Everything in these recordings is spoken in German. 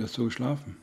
Wie hast du geschlafen?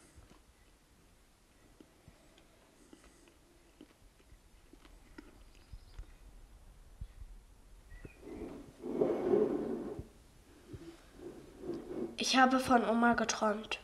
Ich habe von Oma geträumt.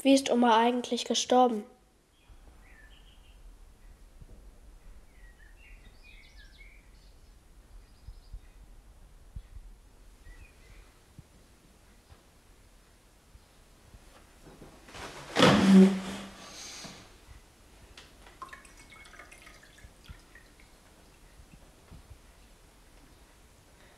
Wie ist Oma eigentlich gestorben?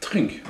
Trink.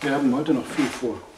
Wir haben heute noch viel vor.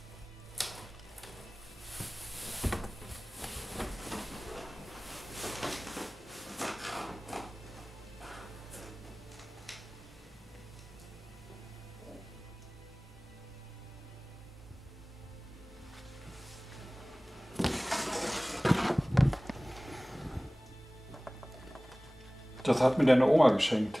Das hat mir deine Oma geschenkt.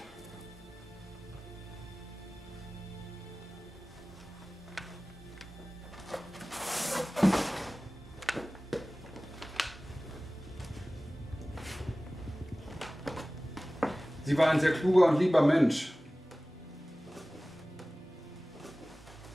Sie war ein sehr kluger und lieber Mensch.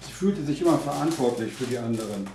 Sie fühlte sich immer verantwortlich für die anderen.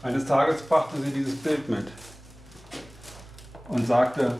Eines Tages brachte sie dieses Bild mit und sagte,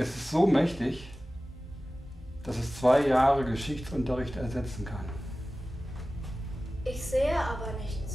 es ist so mächtig, dass es zwei Jahre Geschichtsunterricht ersetzen kann. Ich sehe aber nichts.